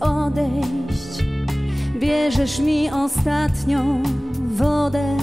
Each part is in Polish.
odejść. Bierzesz mi ostatnią wodę,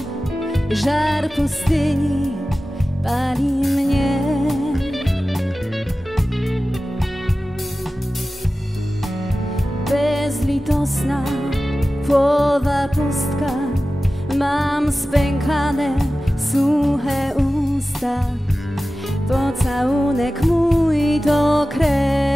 żar pustyni pali mnie. Bezlitosna połowa pustka, mam spękane suche usta. Pocałunek mój to krew.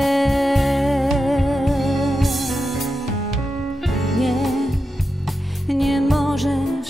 Nie, nie możesz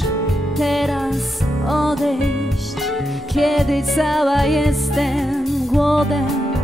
teraz odejść, kiedy cała jestem głodem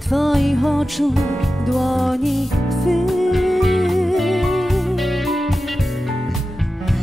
Twoich oczu, dłoni Twych.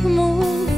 Mów,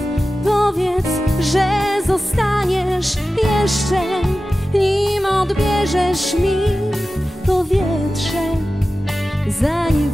powiedz, że zostaniesz jeszcze, nim odbierzesz mi powietrze, zanim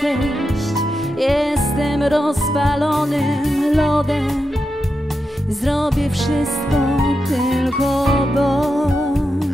odejść. Jestem rozpalonym lodem. Zrobię wszystko, tylko bądź.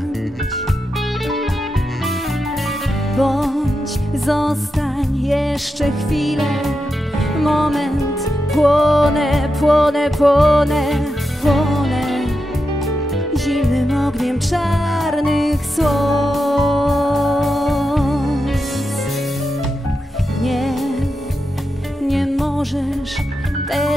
Bądź, zostań jeszcze chwilę. Moment, płonę, płonę, płonę,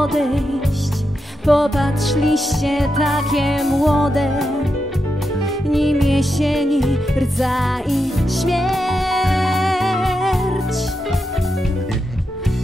odejść. Popatrz, liście takie młode, nim jesieni rdza i śmierć.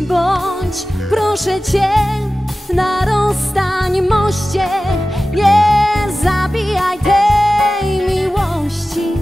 Bądź, proszę cię, na rozstań moście, nie zabijaj tej miłości.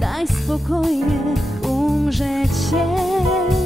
Daj spokojnie umrzeć jej.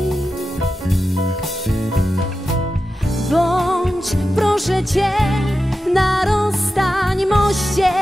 Proszę cię, na rozstań moście,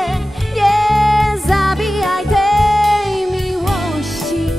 nie zabijaj tej miłości.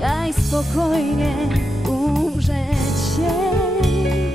Daj spokojnie umrzeć jej.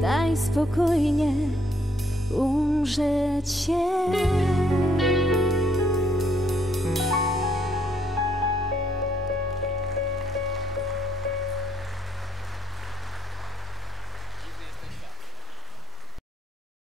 Daj spokojnie umrzeć się.